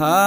ها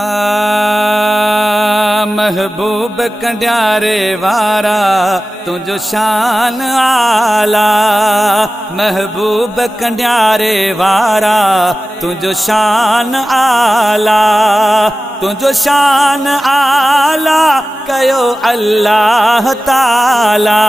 محبوب ڪنڊياري وارا تنهنجو شان اعليٰ. محبوب ڪنڊياري وارا تنهنجو شان اعليٰ. تنهنجو شان اعليٰ ڪيو الله تالا.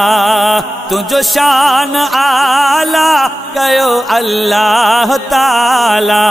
تنهنجو شان اعليٰ ڪيو الله تالا.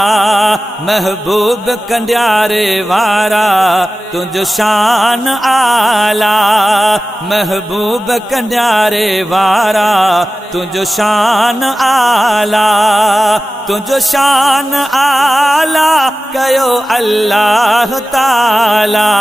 محبوب ڪنڊياري وارا تنهنجو شان اعليٰ. محبوب ڪنڊياري وارا تنهنجو شان اعليٰ. تنهنجو شان اعليٰ ڪيو الله تالا.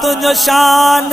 تنهنجو شان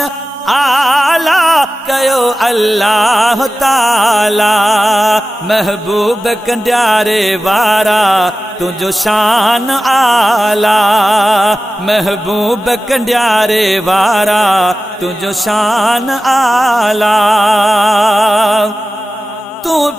اعليٰ ڪيو الله تالا. محبوب ڪنڊياري وارا تنهنجو شان اعليٰ. محبوب ڪنڊياري وارا تنهنجو شان اعليٰ. تون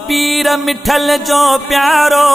मिठल जो प्यारो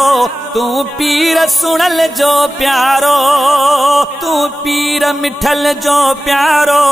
तूं पीर सुणल जो प्यारो तूं पीर मिठल जो प्यारो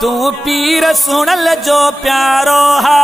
तूं पीर सुणल जो प्यारो। हा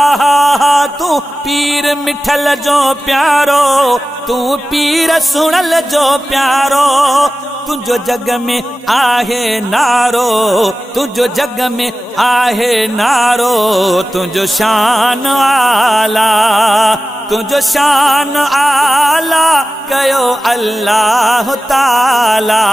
पीर मिठल जो प्यारो, तू पीर सुणल जो प्यारो। तुझो जग में आहे नारो, तुझो जग में आहे नारो। तुझो शान आला, तुझो शान आला। कयो अल्लाह ताला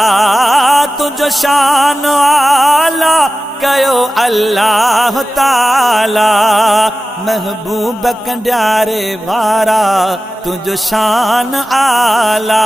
तुंहिंजो शान आला कयो अल्लाह ताला महबूब कंडारे वारा तुंहिंजो शान आला।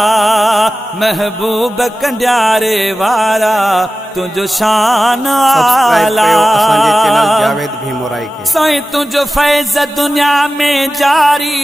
महबूब कंडारे वारा तुंहिंजो शान आला। साईं तुंहिंजो फैज़ दुनिया में जारी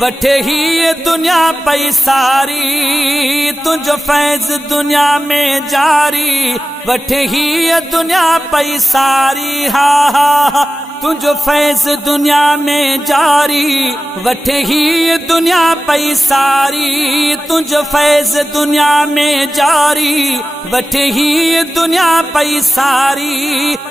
वठे ही दुनिया पई सारी तुंहिंजो फैज़ दुनिया में जारी, वठे ही दुनिया पई सारी। हा हा तुंहिंजो फैज़ दुनिया में जारी, वठे ही दुनिया पई सारी। तुंहिंजो फैज़ दुनिया में जारी वठे ही दुनिया पई सारी।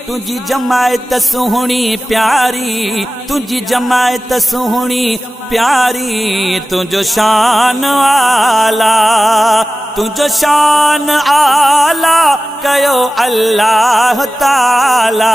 तुझी जमायत सुहिणी प्यारी, तुझी जमायत सुहिणी प्यारी। तुंहिंजो शान आला तुंहिंजो शान आला, कयो अल्लाह ताला।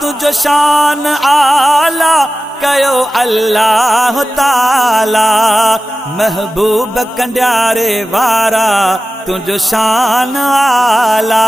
तुंहिंजो शान आला ڪيو الله تالا. محبوب ڪنڊياري وارا تنهنجو شان اعليٰ.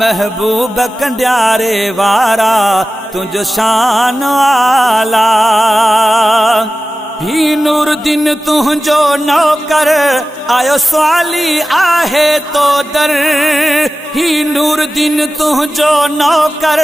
محبوب ڪنڊياري وارا تنهنجو شان اعليٰ. هي نور دن تنهنجو نوڪر آيو سوالي آهي تو در ही नूर दिन तुंहिंजो नौकर,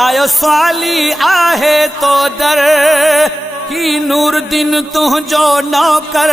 आयो सवाली आहे तो दर। ही नूर दिन तुंहिंजो नौकर,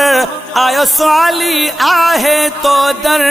आयो सवाली आहे तो दर।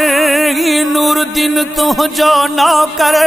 ही नूर दिन तुंहिंजो नौकर,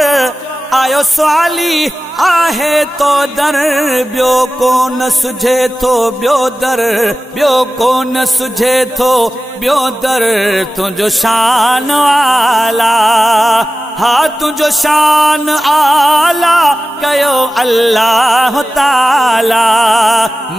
आयो सवाली آهي تو در ٻيو ڪونه سجهي ٿو ٻيو در ٻيو ڪونه سجهي ٿو ٻيو در تنهنجو شان اعليٰ. ها تنهنجو شان اعليٰ ڪيو الله تالا.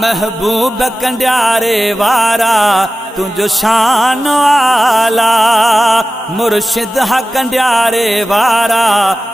محبوب ڪنڊياري وارا تنهنجو شان اعليٰ. مرشد ها ڪنڊياري وارا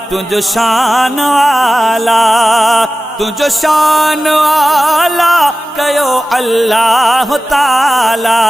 تنهنجو شان اعليٰ تنهنجو شان اعليٰ ڪيو الله تالا.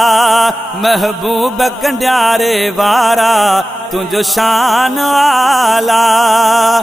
محبوب ڪنڊياري وارا تنهنجو شان اعليٰ